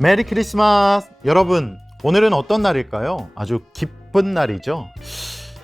메리 크리스마스! 여러분, 오늘은 어떤 날일까요? 아주 기쁜 날이죠.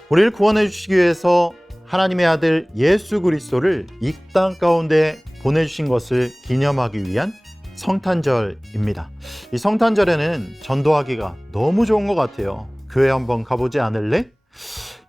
우리를 구원해 주시기 위해서 하나님의 아들 예수 그리스도를 이 땅 가운데 보내주신 것을 기념하기 위한 성탄절입니다. 이 성탄절에는 전도하기가 너무 좋은 것 같아요. 교회 한번 가보지 않을래?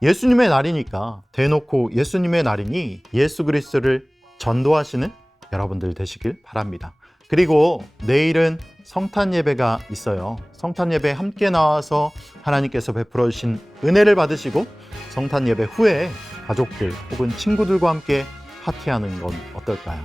예수님의 날이니까 대놓고 예수님의 날이니 예수 그리스도를 전도하시는 여러분들 되시길 바랍니다. 그리고 내일은 성탄 예배가 있어요. 성탄 예배 함께 나와서 하나님께서 베풀어 주신 은혜를 받으시고 성탄 예배 후에 가족들 혹은 친구들과 함께 파티하는 건 어떨까요?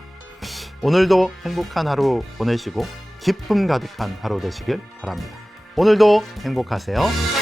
오늘도 행복한 하루 보내시고 기쁨 가득한 하루 되시길 바랍니다. 오늘도 행복하세요.